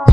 I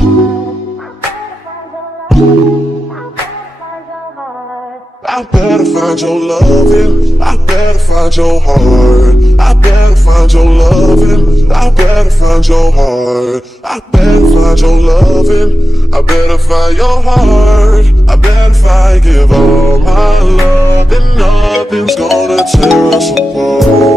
better find your loving. I better find your heart. I better find your loving. I better find your heart. I better find your loving. I better find your heart. I better find give all my love, and nothing's gonna tear us apart.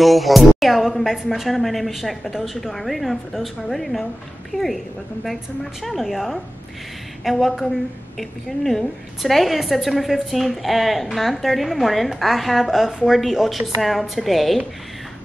Heart. Y'all, welcome back to my channel. My name is Shak. For those who don't already know, for those who already know, period. Welcome back to my channel, y'all. And welcome if you're new. Today is September 15th at 9.30 in the morning. I have a 4D ultrasound today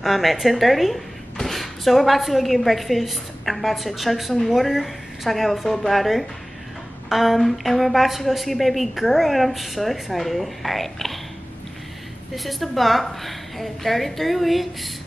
um, at 10.30. So we're about to go get breakfast. I'm about to chug some water so I can have a full bladder. Um, and we're about to go see baby girl and I'm so excited. All right. This is the bump at 33 weeks.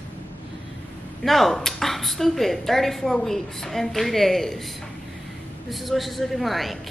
No, I'm stupid. 34 weeks and three days. This is what she's looking like.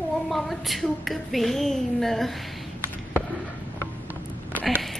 Oh, Mama Tuka Bean.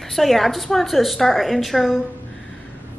So yeah, I just wanted to start an intro.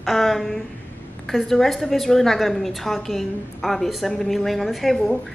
Um, because the rest of it's really not gonna be me talking. Obviously, I'm gonna be laying on the table.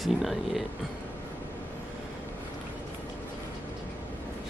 Can't see none yet.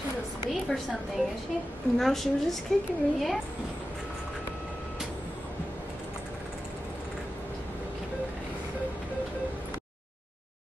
She's asleep or something, is she? No, she was just kicking me. Yeah.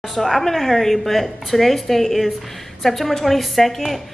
So I'm in a hurry, but today's date is September 22nd.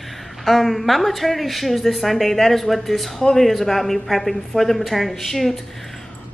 Um, my maternity shoot is this Sunday. That is what this whole video is about, me prepping for the maternity shoot.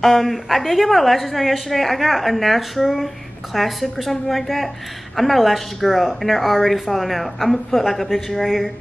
Um, I did get my lashes done yesterday. I got a natural classic or something like that. I'm not a lashes girl and they're already falling out. I'm gonna put like a picture right here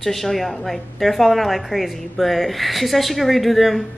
to show y'all. Like they're falling out like crazy, but she said she could redo them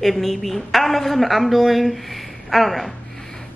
if need be. I don't know if it's something I'm doing. I don't know.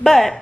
But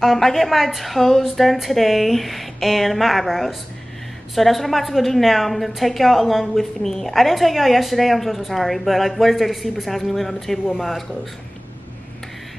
um, I get my toes done today and my eyebrows. So that's what I'm about to go do now. I'm gonna take y'all along with me. I didn't tell y'all yesterday, I'm so, so sorry. But like, what is there to see besides me laying on the table with my eyes closed?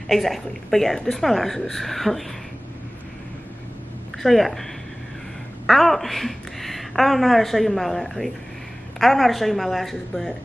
Exactly. But yeah, this is my lashes. So yeah. I don't I don't know how to show you my like I don't know how to show you my lashes, but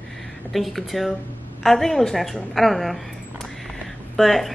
I think you can tell. I think it looks natural. I don't know. But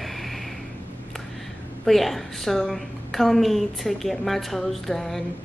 but yeah, so call me to get my toes done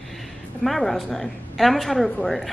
my eyebrows done. And I'm gonna try to record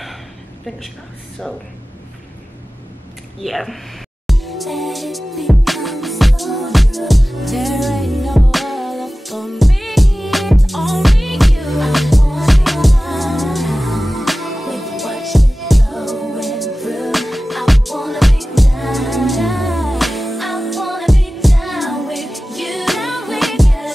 fingers crossed. So yeah.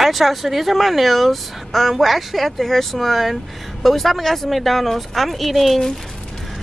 Alright y'all, so these are my nails. Um, we're actually at the hair salon, but we stopped and got some McDonald's. I'm eating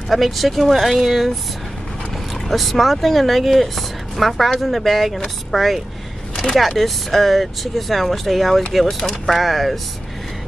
a McChicken with onions, a small thing of nuggets, my fries in the bag, and a Sprite. He got this uh, chicken sandwich that he always get with some fries.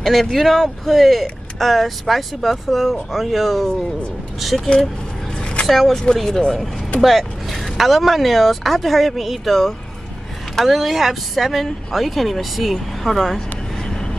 And if you don't put a spicy buffalo on your chicken sandwich, what are you doing? But I love my nails. I have to hurry up and eat though I literally have seven. Oh, you can't even see. Hold on.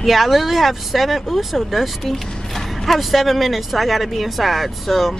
Yeah, I literally have seven. Ooh, so dusty. I have seven minutes till I gotta be inside. So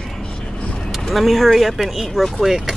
let me hurry up and eat real quick.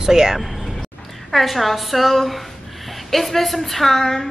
So yeah. Alright, y'all. So it's been some time.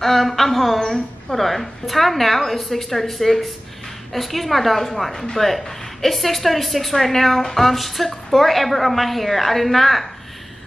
Um, I'm home. Hold on. The time now is 6:36. Excuse my dog's whining, but it's 6:36 right now. Um, she took forever on my hair. I did not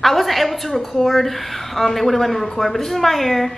I wasn't able to record. Um, they wouldn't let me record, but this is my hair.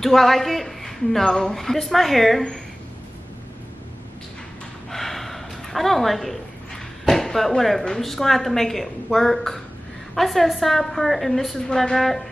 Do I like it? No. This is my hair. I don't like it, but whatever. I'm just gonna have to make it work. I said side part and this is what I got.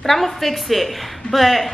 But I'm gonna fix it. But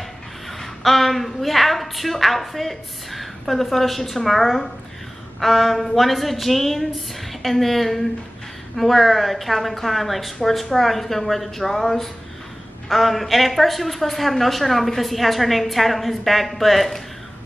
um, we have two outfits for the photo shoot tomorrow. Um, one is a jeans and then I'm gonna wear a Calvin Klein like sports bra. He's gonna wear the drawers. Um, and at first he was supposed to have no shirt on because he has her name tatted on his back. But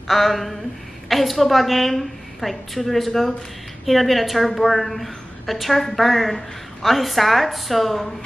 um, at his football game, like two, three days ago, he ended up getting a turf burn, a turf burn on his side. So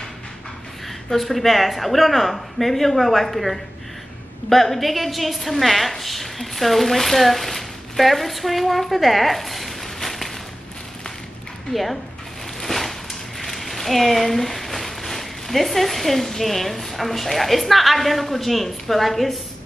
it was pretty bad. We don't know. Maybe he'll wear a wife beater. But we did get jeans to match. So we went to Forever 21 for that. Yeah. And this is his jeans. I'm gonna show y'all. It's not identical jeans, but like it's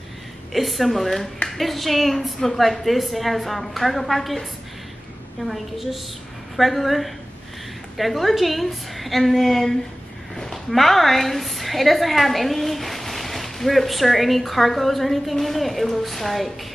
it's similar. His jeans look like this. It has um cargo pockets and like it's just regular regular jeans. And then mine's it doesn't have any rips or any cargos or anything in it. It looks like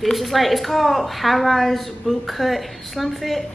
this is like it's called high rise boot cut slim fit.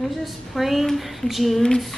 It's just plain jeans,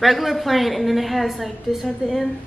regular plain, and then it has like this at the end.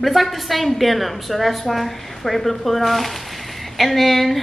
But it's like the same denim, so that's why we're able to pull it off. And then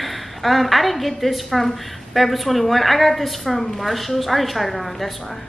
um, I didn't get this from Forever 21. I got this from Marshalls. I already tried it on, that's why.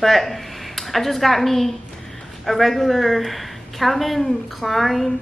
But I just got me a regular Calvin Klein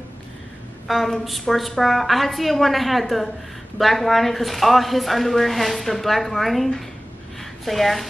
um, sports bra. I had to get one that had the black lining because all his underwear has the black lining. So yeah,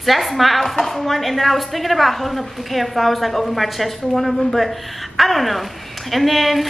so that's my outfit for one. And then I was thinking about holding a bouquet of flowers like over my chest for one of them, but I don't know. And then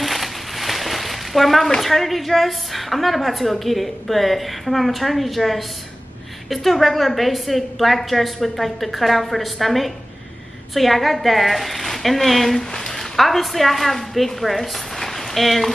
for my maternity dress, I'm not about to go get it, but for my maternity dress, it's the regular basic black dress with like the cutout for the stomach. So yeah, I got that. And then obviously I have big breasts and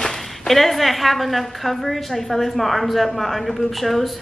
it doesn't have enough coverage. Like if I lift my arms up, my under boob shows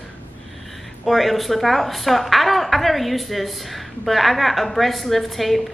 or it'll slip out. So I don't, I've never used this, but I got a breast lift tape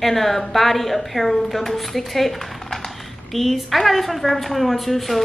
and a body apparel double stick tape. These, I got this one Forever 21 too. So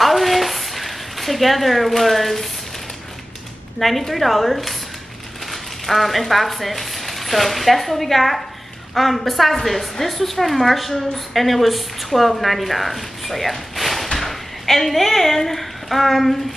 all of this together was $93 um, and 5 cents. So that's what we got. Um, besides this, this was from Marshalls and it was $12.99. So yeah. And then, um,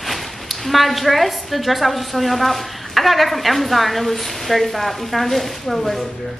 my dress, the dress I was just telling you about, I got that from Amazon. It was 35 You found it? Where was it?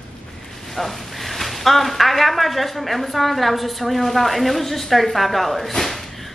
Oh. Um, I got my dress from Amazon that I was just telling you about, and it was just $35.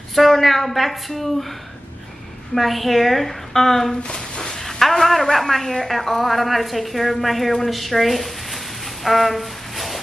So now back to my hair. Um, I don't know how to wrap my hair at all. I don't know how to take care of my hair when it's straight. Um,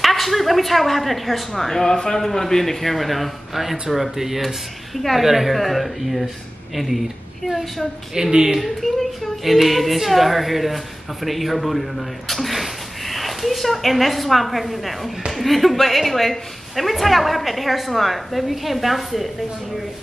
actually, let me tell you what happened at the hair salon. Yo, I finally want to be in the camera now. I interrupted, yes. He got I got a a haircut. haircut, yes. Indeed. He looks so cute. Indeed. He looks so cute. Indeed. Then she got her hair done. I'm finna eat her booty tonight. He's so, and that's just why I'm pregnant now. but anyway, let me tell y'all what happened at the hair salon. Baby, you can't bounce it. They gonna hear it.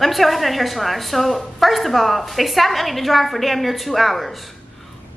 Let me tell you what happened at the hair salon. So, first of all, they sat me under the dryer for damn near two hours.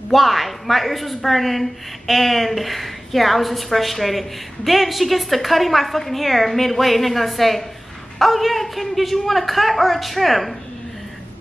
Why? My ears was burning and yeah, I was just frustrated. Then she gets to cutting my fucking hair midway and they're gonna say, oh yeah, Kenny, did you want a cut or a trim?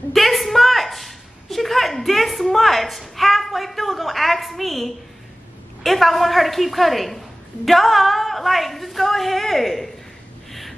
This much. She cut this much. Halfway through, gonna ask me if I want her to keep cutting. Duh, like just go ahead.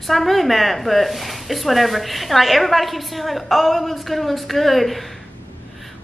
So I'm really mad, but it's whatever. And like everybody keeps saying like, oh, it looks good, it looks good.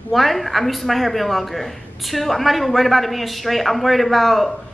One, I'm used to my hair being longer. Two, I'm not even worried about it being straight. I'm worried about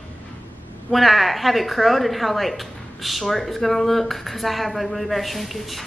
when I have it curled and how like short it's gonna look because I have like really bad shrinkage.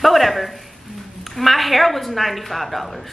But whatever. My hair was $95.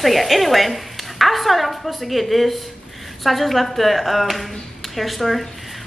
So yeah, anyway, I saw that I'm supposed to get this. So I just left the um, hair store.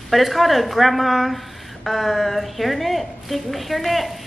But it's called a grandma uh, hairnet, thick hairnet.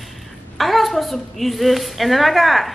I was supposed to use this. And then I got,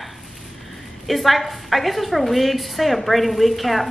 it's like, I guess it's for wigs. Say a braiding wig cap.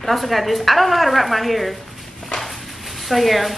But I also got this. I don't know how to wrap my hair. So yeah.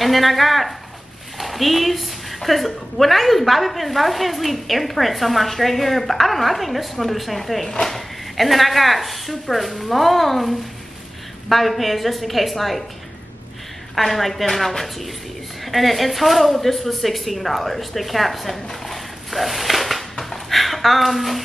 And then I got these. Because when I use bobby pins, bobby pins leave imprints on my straight hair. But I don't know. I think this is going to do the same thing. And then I got super long bobby pins just in case like I didn't like them and I wanted to use these. And then in total, this was $16, the caps and stuff. Um,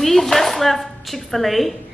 we just left Chick-fil-A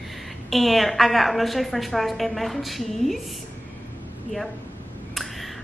and I got milkshake, french fries, and mac and cheese. Yep.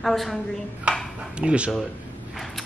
I was hungry. You can show it.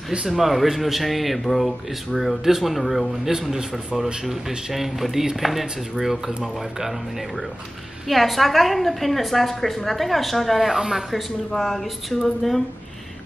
This is my original chain. It broke. It's real. This one the real one. This one just for the photo shoot. This chain, but these pendants is real because my wife got them and they real. Yeah, so I got him the pendants last Christmas. I think I showed y'all that on my Christmas vlog. It's two of them.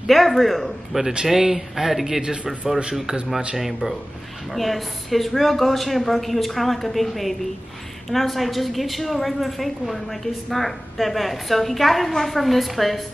They're real. But the chain I had to get just for the photo shoot because my chain broke. My Yes, his real gold chain broke and he was crying like a big baby. And I was like, just get you a regular fake one. Like, it's not that bad. So he got him one from this place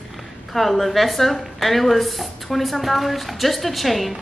called Lavessa. And it was 20 some dollars. Just a chain.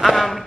Um,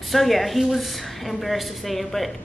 so yeah, he was embarrassed to say it, but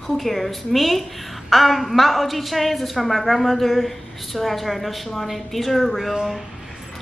who cares? Me, um, my OG chains is from my grandmother. Still has her initial on it. These are real.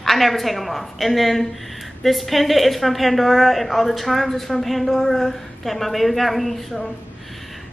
I never take them off. And then this pendant is from Pandora and all the charms is from Pandora that my baby got me. So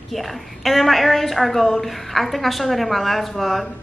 yeah. And then my earrings are gold. I think I showed that in my last vlog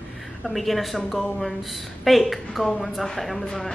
me getting some gold ones, fake gold ones off of Amazon.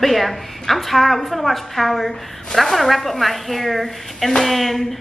But yeah, I'm tired. We're gonna watch Power, but I'm gonna wrap up my hair and then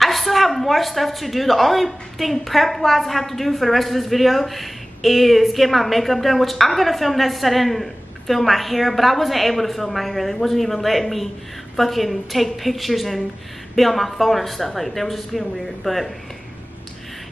I still have more stuff to do. The only thing prep-wise I have to do for the rest of this video is get my makeup done, which I'm gonna film that since I didn't film my hair, but I wasn't able to film my hair. They wasn't even letting me fucking take pictures and be on my phone and stuff. Like, they was just being weird, but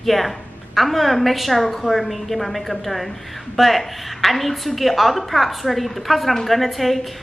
yeah. I'm gonna make sure I record me and get my makeup done. But I need to get all the props ready. The props that I'm gonna take.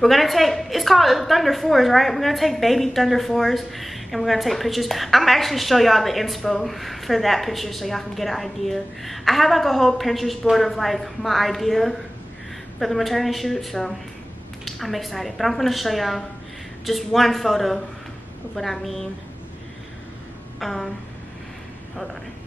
We're gonna take, it's called Thunder Fours, right? We're gonna take baby Thunder Fours and we're gonna take pictures. I'm gonna actually show y'all the inspo for that picture so y'all can get an idea. I have like a whole Pinterest board of like my idea for the maternity shoot, so I'm excited. But I'm gonna show y'all just one photo of what I mean. Um, hold on.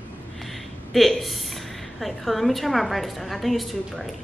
This, like, hold on, let me turn my brightness down. I think it's too bright.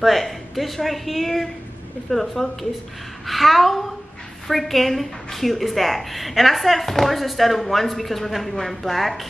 But this right here, if it'll focus, how freaking cute is that? And I said fours instead of ones because we're gonna be wearing black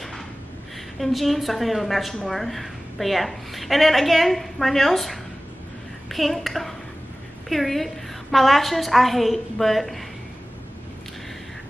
and jeans, so I think it'll match more. But yeah, and then again, my nails, pink, period. My lashes, I hate, but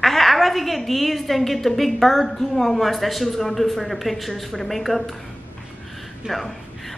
I I'd rather get these than get the big bird glue on ones that she was gonna do for the pictures for the makeup. No,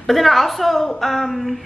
but then I also um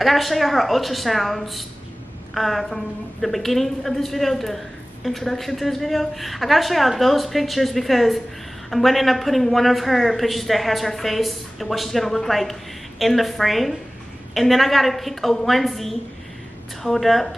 I gotta show you her ultrasounds uh, from the beginning of this video, the introduction to this video. I gotta show y'all those pictures because I'm gonna end up putting one of her pictures that has her face and what she's gonna look like in the frame. And then I gotta pick a onesie to hold up.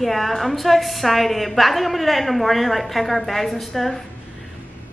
Yeah, I'm so excited. But I think I'm gonna do that in the morning, like pack our bags and stuff.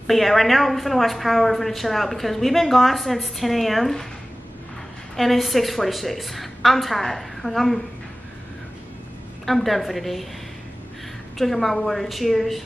But yeah, right now we're gonna watch Power, we're gonna chill out because we've been gone since 10 a.m. And it's 6.46. I'm tired. Like I'm I'm done for the day. Drinking my water. Cheers.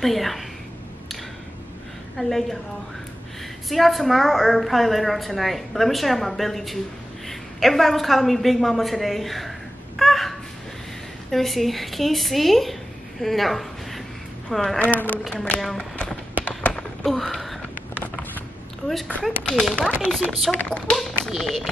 But yeah. I love y'all. See y'all tomorrow or probably later on tonight. But let me show y'all my belly too. Everybody was calling me Big Mama today. Ah. Let me see. Can you see? No. Hold on. I gotta move the camera down. Ooh. Oh, it's crooked. Why is it so crooked?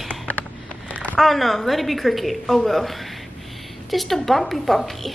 I don't know. Let it be crooked. Oh well. Just a bumpy bumpy.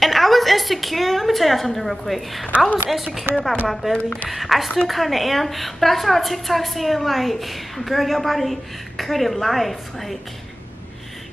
And I was insecure. Let me tell y'all something real quick. I was insecure about my belly. I still kind of am. But I saw a TikTok saying like, girl, your body created life. Like,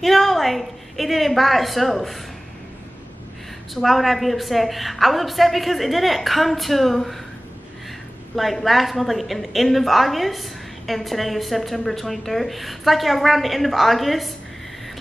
you know, like it didn't by itself. So why would I be upset? I was upset because it didn't come to like last month, like in the end of August. And today is September 23rd. It's like around the end of August.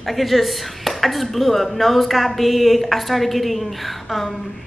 Like it just, I just blew up. Nose got big. I started getting, um,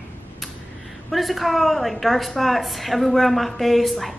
what is it called? Like dark spots everywhere on my face. Like,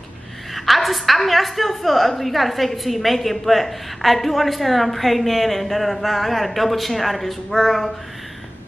I just, I mean, I still feel ugly. You gotta fake it till you make it. But I do understand that I'm pregnant and da da da da. I got a double chin out of this world.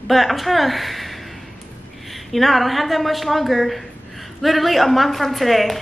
But I'm trying to, you know, I don't have that much longer. Literally a month from today.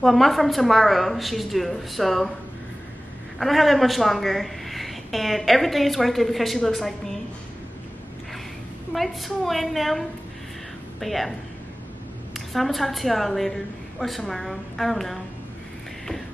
Well, a month from tomorrow, she's due. So, I don't have that much longer. And everything is worth it because she looks like me. My twin them. But yeah. So I'm gonna talk to y'all later or tomorrow. I don't know.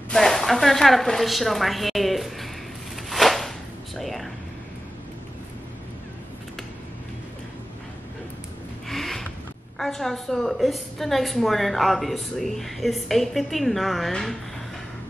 But I'm gonna try to put this shit on my head. So yeah. Alright y'all, so it's the next morning obviously. It's 8.59.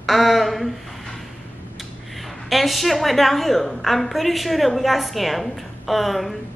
Um and shit went downhill. I'm pretty sure that we got scammed um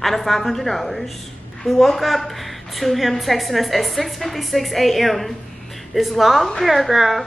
out of $500. We woke up to him texting us at 6.56 a.m. This long paragraph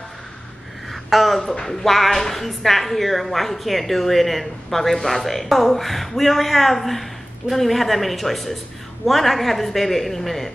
of why he's not here and why he can't do it and blase blase. So we only have, we don't even have that many choices. One, I can have this baby at any minute.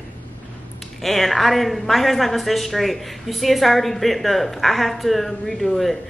And I didn't, my hair's not gonna stay straight. You see it's already bent up. I have to redo it.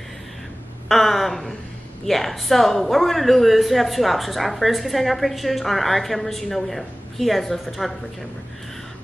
Um, yeah, so what we're gonna do is we have two options. Our friends can take our pictures on our cameras. You know we have, he has a photographer camera.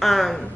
Um,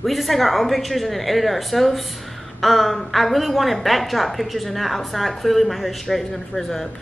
we just take our own pictures and then edit it ourselves. Um, I really wanted backdrop pictures and not outside. Clearly my hair straight is gonna frizz up.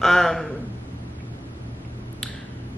Um,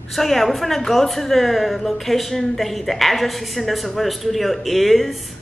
so yeah, we're gonna go to the location that he, the address he sent us of where the studio is.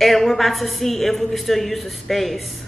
And we're about to see if we can still use the space.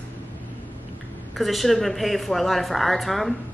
Cause it should have been paid for a lot of for our time.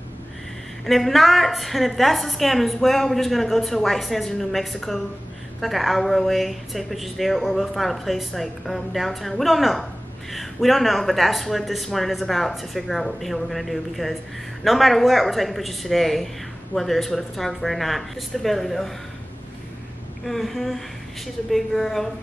And if not, and if that's a scam as well, we're just gonna go to White Sands in New Mexico. It's like an hour away, take pictures there, or we'll find a place like um, downtown. We don't know. We don't know, but that's what this morning is about to figure out what the hell we're gonna do because no matter what, we're taking pictures today, whether it's with a photographer or not. It's the belly though. Mm-hmm. She's a big girl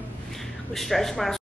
with stretch marks.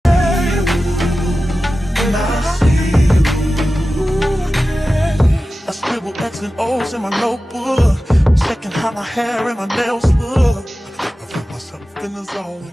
Scribble X and O's in my notebook, checking how my hair and my nails look. I feel myself in the zone.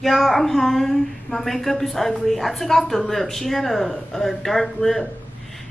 Y'all, I'm home. My makeup is ugly. I took off the lip. She had a, a dark lip.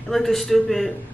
It looked stupid.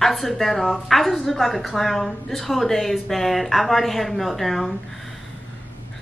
I took that off. I just look like a clown. This whole day is bad. I've already had a meltdown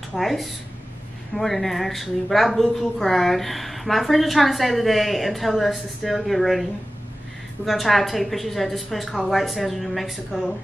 twice. More than that, actually. But I boo-hoo cried. My friends are trying to save the day and tell us to still get ready. We're to try to take pictures at this place called White Sands in New Mexico.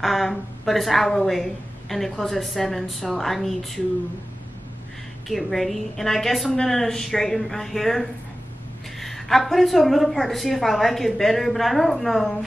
Um, but it's an hour away. And they close at 7, so I need to get ready. And I guess I'm to straighten my hair. I put it to a middle part to see if I like it better, but I don't know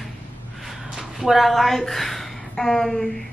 what I like. Um,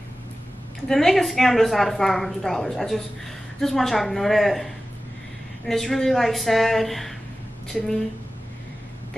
the nigga scammed us out of $500. I just, just want y'all to know that. And it's really like sad to me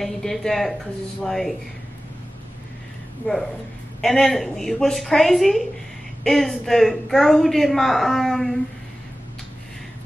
that he did that because it's like, bro. And then what's crazy is the girl who did my, um,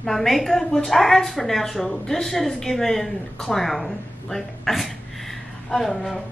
my makeup, which I asked for natural. This shit is giving clown. Like, I don't know.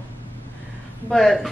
But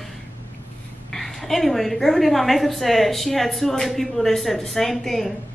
anyway, the girl who did my makeup said she had two other people that said the same thing.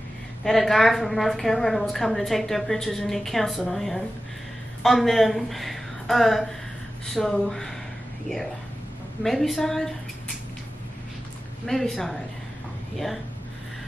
That a guy from North Carolina was coming to take their pictures and they canceled on him. On them. Uh, so, yeah. Maybe side? Maybe side. Yeah.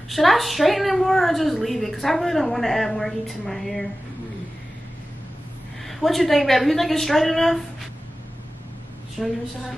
Should I straighten it more or just leave it? Because I really don't want to add more heat to my hair. What you think, baby? You think it's straight enough? Straighten this side?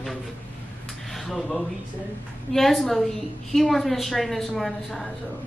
No low heat today? Yeah, it's low heat. He wants me to straighten this more on the side, so.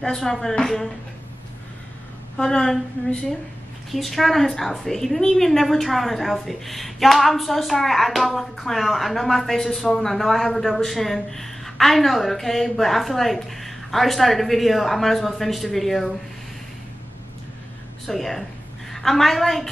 That's what I'm gonna do. Hold on, let me see. He's trying on his outfit. He didn't even never try on his outfit. Y'all, I'm so sorry. I know I'm like a clown. I know my face is swollen. I know I have a double chin. I know it, okay? But I feel like I already started the video. I might as well finish the video. So yeah. I might like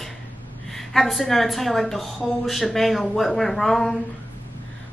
have to sit down and tell you like the whole shebang of what went wrong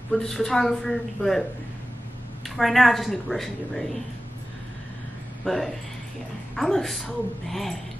with this photographer. But right now I just need to brush and get ready. But yeah. I look so bad.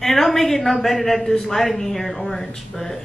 And it don't make it no better that this lighting in here is orange, but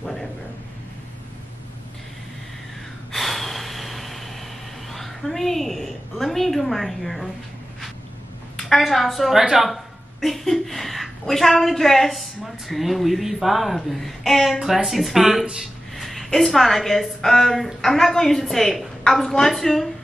whatever. Let me let me do my hair. Alright y'all, so Alright, y'all. we tried on the dress My twin, we be vibing. and Classic it's fine. bitch. It's fine, I guess. Um, I'm not gonna use the tape. I was going to,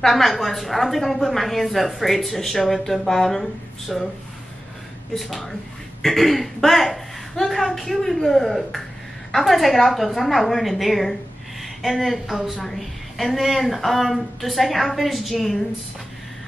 but I'm not going to. I don't think I'm gonna put my hands up for it to show at the bottom, so it's fine. but look how cute we look. I'm gonna take it off though, cause I'm not wearing it there. And then, oh sorry. And then um, the second outfit is jeans.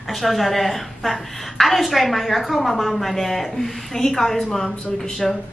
I showed y'all that. But I didn't straighten my hair. I called my mom and my dad. And he called his mom so we could show.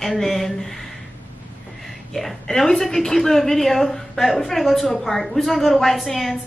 And then, yeah. And then we took a cute little video. But we're gonna go to a park. We was gonna go to White Sands.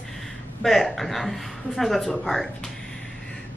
But, I know. We're gonna go to a park.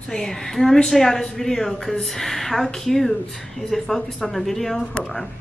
So yeah, and let me show y'all this video because how cute. Is it focused on the video? Hold on.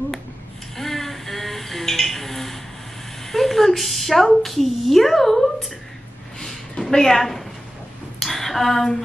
Ooh. We look so cute. But yeah, um,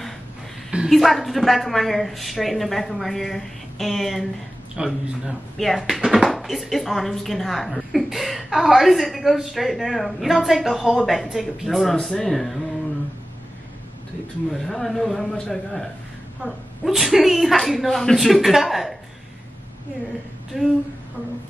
he's about to do the back of my hair, straighten the back of my hair, and Oh, you using that? yeah, it's it's on. It was getting hot. How hard is it to go straight down? You don't take the whole back. You take a piece. That's what I'm saying. I don't wanna take too much. How do I know how much I got? Hold on. What you mean? How you know how much you got? Here, do. Hold on.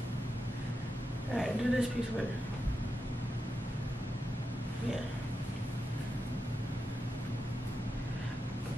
All right, do this piece first. Yeah.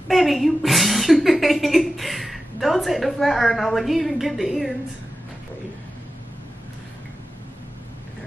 Baby, you don't take the flat iron off. Like you even get the ends.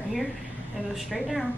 Right here, and go straight down.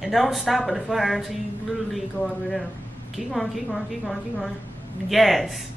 And don't stop at the fire until you literally go all the way down. Keep going, keep going, keep going, keep going. Yes.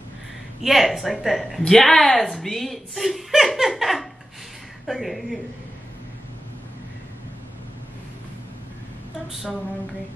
Yes, like that. Yes, bitch. okay, here. I'm so hungry.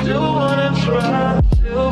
Still wanna try, still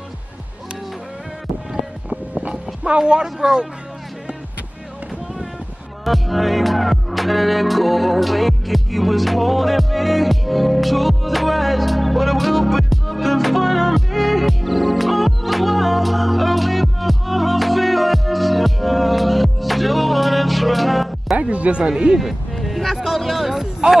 back is just uneven. You got scoliosis. Oh.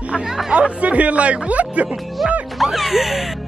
I'm sitting here like, what the fuck?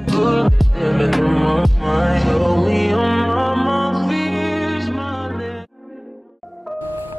Put them in my mind. Only on my fears, my lips.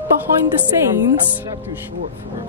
behind the scenes. Too short. For it.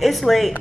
It's late,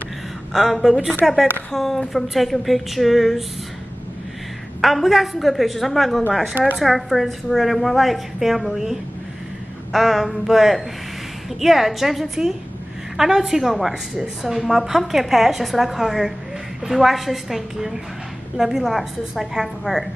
um, but we just got back home from taking pictures. Um, we got some good pictures. I'm not gonna lie. Shout out to our friends for real. They're more like family. Um, but yeah, James and T. I know T gonna watch this. So my pumpkin patch, that's what I call her. If you watch this, thank you. Love you lots. Just like half a heart.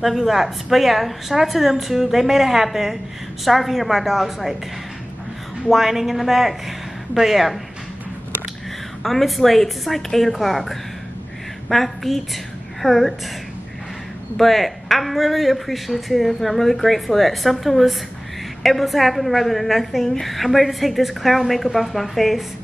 Love you lots. But yeah, shout out to them too. They made it happen. Sorry if you hear my dogs like whining in the back. But yeah. Um, it's late. It's like 8 o'clock. My feet hurt. But I'm really appreciative and I'm really grateful that something was able to happen rather than nothing. I'm ready to take this clown makeup off my face.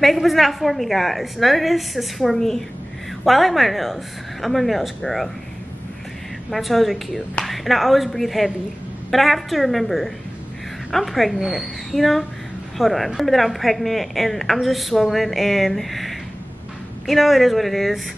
Makeup is not for me, guys. None of this is for me. Well, I like my nails. I'm a nails girl. My toes are cute. And I always breathe heavy. But I have to remember, I'm pregnant, you know? Hold on. Remember that I'm pregnant and I'm just swollen and, you know, it is what it is.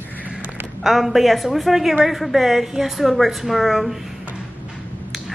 Um, but yeah, so we're gonna get ready for bed. He has to go to work tomorrow.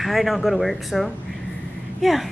I don't go to work, so yeah.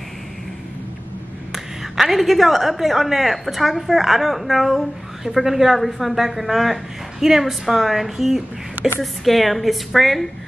I need to give y'all an update on that photographer. I don't know if we're gonna get our refund back or not. He didn't respond. He, it's a scam. His friend,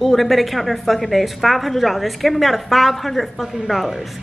oh, they better count their fucking days. $500. They scammed me out of 500 fucking dollars.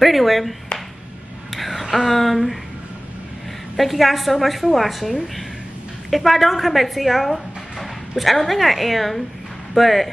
But anyway, um, thank you guys so much for watching. If I don't come back to y'all, which I don't think I am, but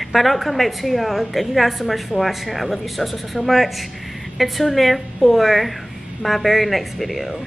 if I don't come back to y'all, thank you guys so much for watching. I love you so, so, so, so much. And tune in for my very next video.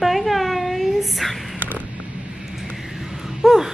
Bye, guys. Whew.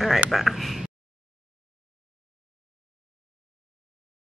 All right, bye.